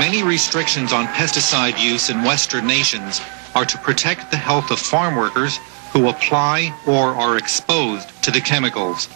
many restrictions on pesticide use in Western nations are to protect the health of farm workers who apply or are exposed to the chemicals.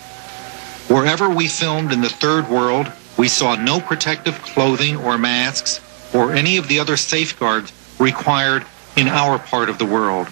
Wherever we filmed in the third world, we saw no protective clothing or masks or any of the other safeguards required in our part of the world.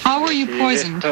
How were you poisoned?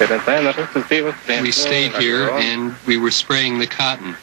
We stayed here and we were spraying the cotton.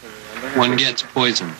One gets poisoned.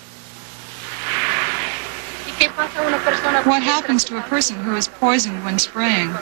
What happens to a person who is poisoned when spraying?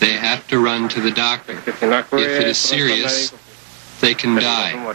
They have to run to the doctor. If it is serious, they can die.